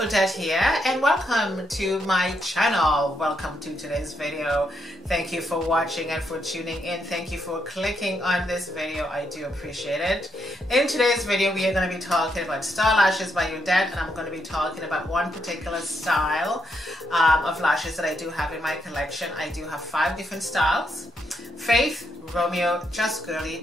Odette here and welcome to my channel. Welcome to today's video. Thank you for watching and for tuning in. Thank you for clicking on this video. I do appreciate it. In today's video, we are going to be talking about Star Lashes by Odette and I'm going to be talking about one particular style um, of lashes that I do have in my collection. I do have five different styles. Faith, Romeo, Just Girly,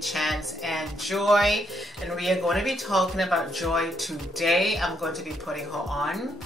Chance, and Joy. And we are going to be talking about Joy today. I'm going to be putting her on.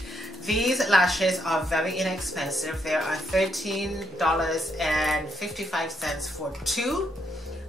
These lashes are very inexpensive. They are $13.55 for two.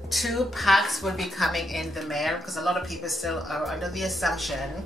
Two packs will be coming in the mail because a lot of people still are under the assumption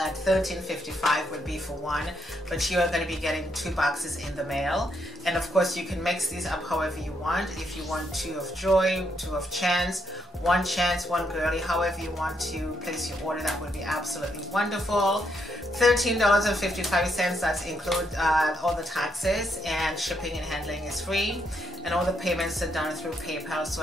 that 13.55 would be for one but you are going to be getting two boxes in the mail. And of course you can mix these up however you want. If you want two of joy two of chance one chance one girly however you want to place your order that would be absolutely wonderful. $13.55 that's include uh, all the taxes and shipping and handling is free. And all the payments are done through PayPal so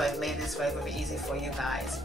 I've made this very very easy for you guys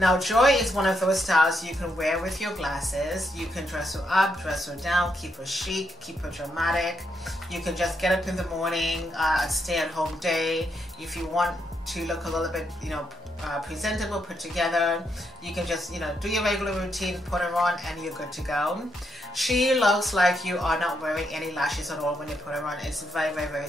now, Joy is one of those styles you can wear with your glasses. You can dress her up, dress her down, keep her chic, keep her dramatic. You can just get up in the morning, uh, stay at home day. If you want to look a little bit, you know, uh, presentable, put together. You can just, you know, do your regular routine, put her on, and you're good to go. She looks like you are not wearing any lashes at all when you put her on. It's very, very, very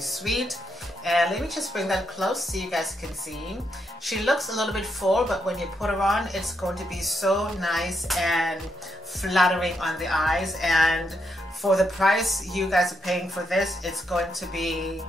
sweet. And let me just bring that close so you guys can see. She looks a little bit full, but when you put her on, it's going to be so nice and flattering on the eyes. And for the price you guys are paying for this, it's going to be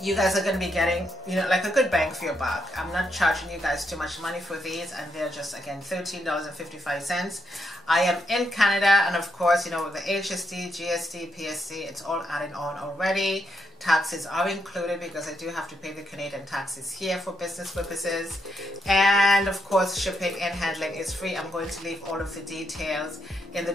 you guys are going to be getting, you know, like a good bang for your buck. I'm not charging you guys too much money for these and they're just, again, $13.55. I am in Canada and of course, you know, with the HST, GST, PST, it's all added on already. Taxes are included because I do have to pay the Canadian taxes here for business purposes. And of course, shipping and handling is free. I'm going to leave all of the details in the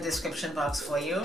description box for you.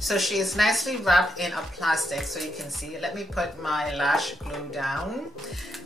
So she is nicely wrapped in a plastic so you can see. Let me put my lash glue down.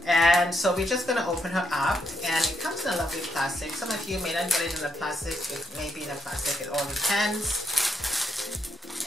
And so we're just going to open her up and it comes in a lovely plastic. Some of you may not get it in a plastic, it may be in a plastic, it all depends.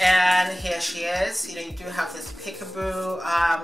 And here she is. You know, you do have this peekaboo um,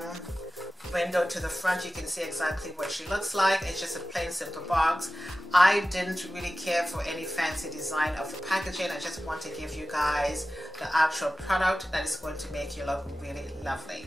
window to the front. You can see exactly what she looks like. It's just a plain simple box. I didn't really care for any fancy design of the packaging. I just want to give you guys the actual product that is going to make you look really lovely.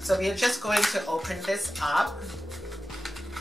So we are just going to open this up.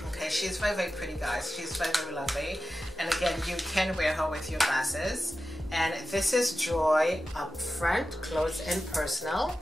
Okay, she's very, very pretty, guys. She's very, very lovely. And again, you can wear her with your glasses. And this is Joy up front, close and personal.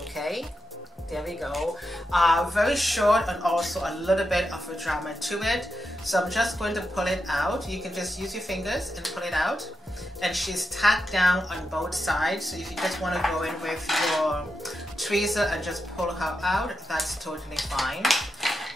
Okay, there we go. Uh, very short and also a little bit of a drama to it. So I'm just going to pull it out. You can just use your fingers and pull it out. And she's tacked down on both sides. So if you just want to go in with your tweezer and just pull her out, that's totally fine.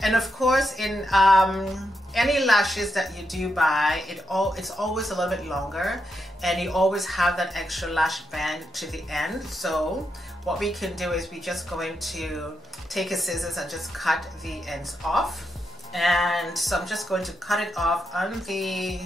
And of course, in um, any lashes that you do buy, it all it's always a little bit longer, and you always have that extra lash band to the end. So what we can do is we just going to take a scissors and just cut the ends off. And so I'm just going to cut it off on the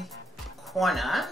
corner.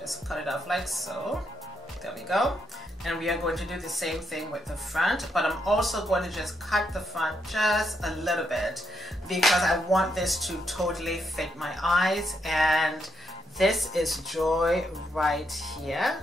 Just cut it off like so. There we go and we are going to do the same thing with the front but I'm also going to just cut the front just a little bit because I want this to totally fit my eyes. And this is Joy right here.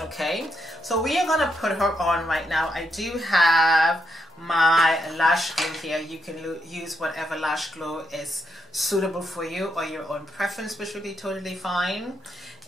Okay so we are going to put her on right now. I do have my lash glue here. You can use whatever lash glue is suitable for you or your own preference which would be totally fine.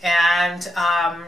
And um,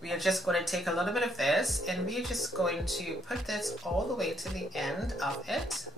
we are just going to take a little bit of this and we're just going to put this all the way to the end of it.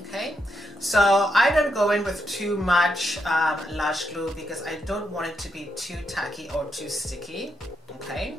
Okay? So I don't go in with too much um, lash glue because I don't want it to be too tacky or too sticky. Okay?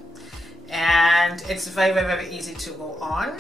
And it's very very very easy to go on.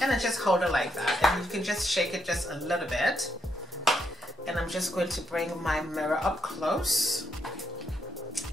And I just hold it like that. And you can just shake it just a little bit. And I'm just going to bring my mirror up close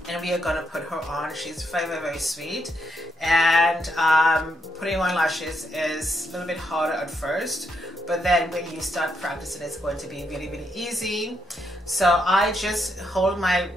and we are gonna put her on. She's very, very, very sweet. And um, putting on lashes is a little bit harder at first, but then when you start practicing, it's going to be really, really easy. So I just hold my,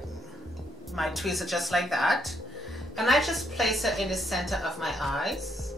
my tweezer just like that. And I just place it in the center of my eyes,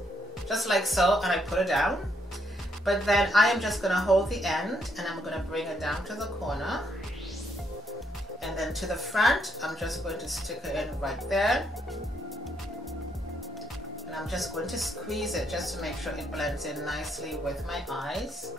just like so, and I put it down. But then I am just gonna hold the end and I'm gonna bring it down to the corner. And then to the front, I'm just going to stick it in right there. And I'm just going to squeeze it just to make sure it blends in nicely with my eyes.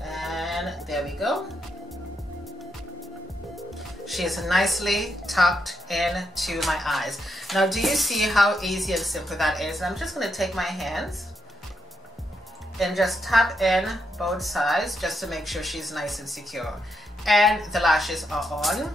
And there we go. She is nicely tucked into my eyes. Now, do you see how easy and simple that is? I'm just gonna take my hands and just tap in both sides just to make sure she's nice and secure. And the lashes are on.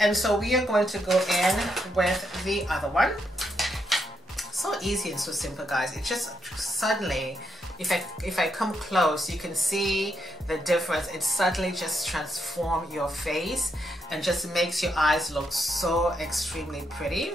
And so we are going to go in with the other one. So easy and so simple, guys. It just suddenly, if I, if I come close, you can see the difference. It suddenly just transforms your face and just makes your eyes look so extremely pretty.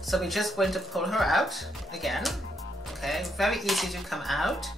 So we're just going to pull her out again. Okay, very easy to come out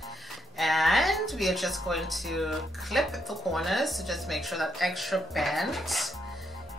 and we are just going to clip the corners to just make sure that extra bend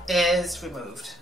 is removed.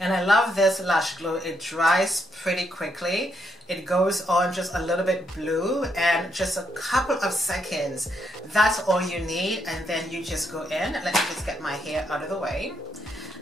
And I love this lash glue. It dries pretty quickly. It goes on just a little bit blue and just a couple of seconds. That's all you need. And then you just go in. Let me just get my hair out of the way.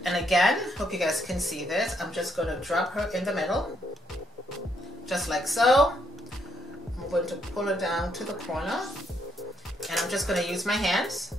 And again, hope you guys can see this. I'm just going to drop her in the middle, just like so. I'm going to pull her down to the corner. And I'm just going to use my hands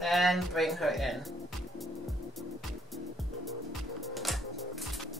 and bring her in.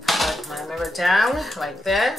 Put my mirror down like there.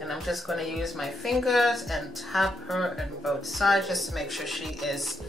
And I'm just going to use my fingers and tap her on both sides just to make sure she is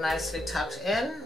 nicely tucked in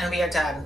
and we are done.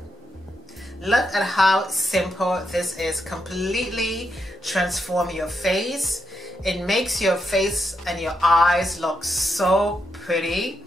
Look at how simple this is. Completely transform your face. It makes your face and your eyes look so pretty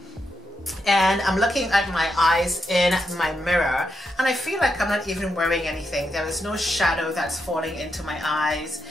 and I'm looking at my eyes in my mirror and I feel like I'm not even wearing anything. There is no shadow that's falling into my eyes.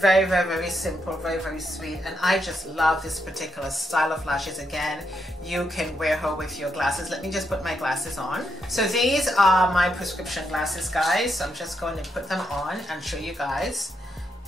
Very, very, very simple, very, very sweet. And I just love this particular style of lashes. Again, you can wear her with your glasses. Let me just put my glasses on. So these are my prescription glasses, guys. So I'm just going to put them on and show you guys.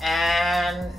And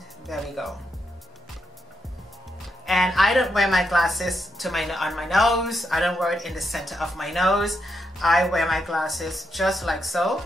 and I don't wear my glasses to my on my nose. I don't wear it in the center of my nose. I wear my glasses just like so,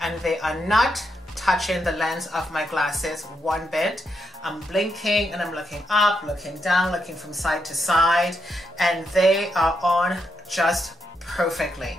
and they are not touching the lens of my glasses one bit. I'm blinking and I'm looking up, looking down, looking from side to side, and they are on just perfectly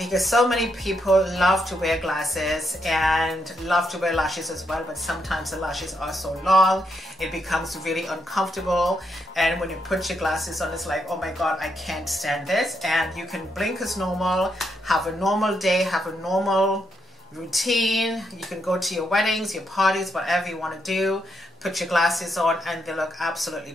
because so many people love to wear glasses and love to wear lashes as well but sometimes the lashes are so long it becomes really uncomfortable. And when you put your glasses on it's like oh my god I can't stand this. And you can blink as normal have a normal day have a normal routine. You can go to your weddings your parties whatever you want to do. Put your glasses on and they look absolutely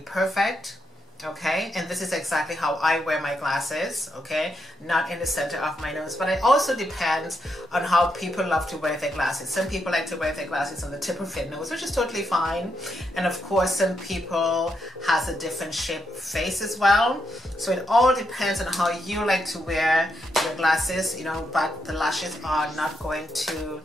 perfect okay? And this is exactly how I wear my glasses okay? Not in the center of my nose but it also depends on how people love to wear their glasses. Some people like to wear their glasses on the tip of their nose which is totally fine. And of course some people has a different shape face as well. So it all depends on how you like to wear your glasses you know but the lashes are not going to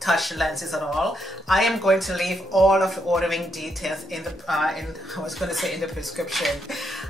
touch lenses at all. I am going to leave all of the ordering details in the, uh, in, I was going to say in the prescription.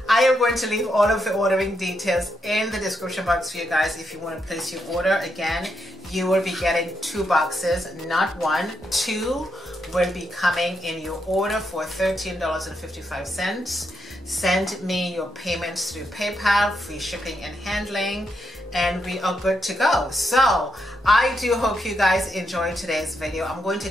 I am going to leave all of the ordering details in the description box for you guys if you want to place your order. Again, you will be getting two boxes, not one, two will be coming in your order for $13.55. Send me your payments through PayPal, free shipping and handling and we are good to go. So I do hope you guys enjoyed today's video. I'm going to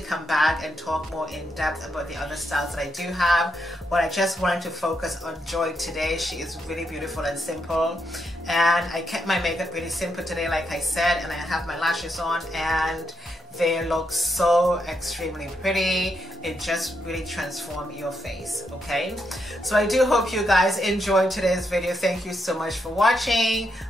come back and talk more in depth about the other styles that I do have, but I just wanted to focus on Joy today. She is really beautiful and simple. And I kept my makeup really simple today, like I said, and I have my lashes on and they look so extremely pretty. It just really transforms your face, okay? So I do hope you guys enjoyed today's video. Thank you so much for watching.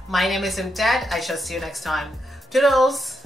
My name is Odette. I shall see you next time. Toodles!